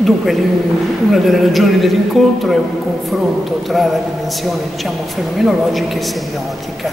Dunque, una delle ragioni dell'incontro è un confronto tra la dimensione diciamo, fenomenologica e semiotica,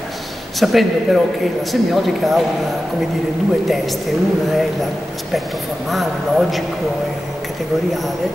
sapendo però che la semiotica ha una, dire, due teste, una è l'aspetto formale, logico e categoriale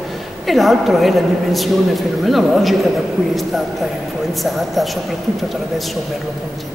e l'altro è la dimensione fenomenologica da cui è stata influenzata soprattutto attraverso Merleau-Ponty.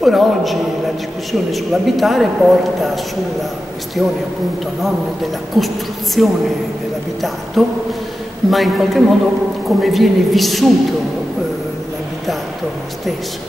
Ora oggi la discussione sull'abitare porta sulla questione appunto non della costruzione dell'abitato, ma in qualche modo come viene vissuto eh, l'abitato stesso,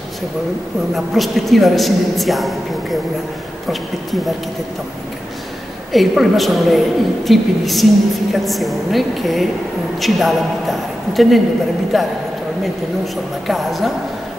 una prospettiva residenziale più che una prospettiva architettonica. E il problema sono le, i tipi di significazione che eh, ci dà l'abitare, intendendo per abitare naturalmente non solo la casa,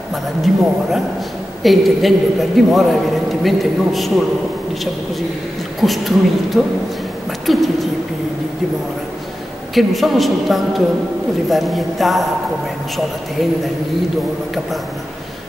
ma la dimora, e intendendo per dimora evidentemente non solo diciamo così, il costruito, ma tutti i tipi di dimora, che non sono soltanto le varietà come so, la tenda, il nido la capanna,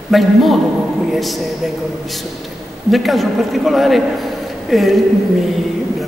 ma il modo con cui esse vengono vissute. Nel caso particolare eh,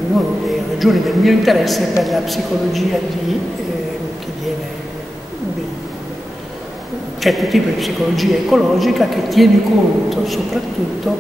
una delle ragioni del mio interesse è per la psicologia di, eh, che viene certo tipo di psicologia ecologica che tiene conto soprattutto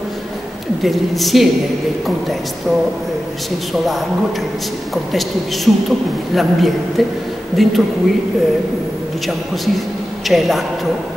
dell'insieme del contesto eh, in senso largo, cioè il contesto vissuto, quindi l'ambiente, dentro cui eh, diciamo così, c'è l'atto,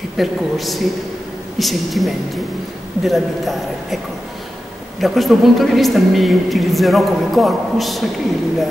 i percorsi, i sentimenti dell'abitare. Ecco, da questo punto di vista mi utilizzerò come corpus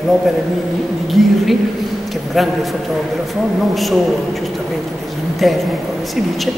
l'opera di, di Ghirri, che è un grande fotografo, non solo giustamente degli interni, come si dice,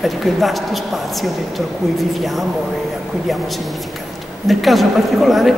ma di quel vasto spazio dentro cui viviamo e a cui diamo significato. Nel caso particolare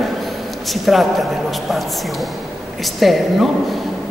si tratta dello spazio esterno,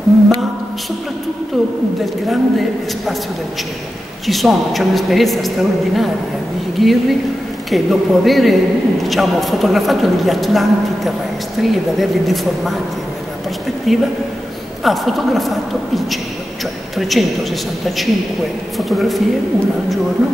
ma soprattutto del grande spazio del cielo. Ci sono, c'è un'esperienza straordinaria di Ghirri che dopo aver diciamo, fotografato degli atlanti terrestri ed averli deformati nella prospettiva, ha fotografato il cielo, cioè 365 fotografie, una al giorno,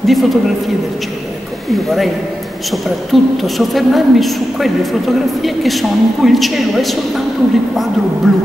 di fotografie del cielo. Ecco, io vorrei soprattutto soffermarmi su quelle fotografie che sono in cui il cielo è soltanto un riquadro blu,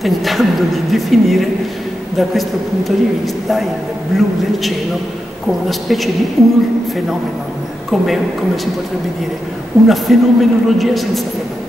tentando di definire da questo punto di vista il blu del cielo come una specie di ur fenomeno, come, come si potrebbe dire, una fenomenologia senza fenomeno.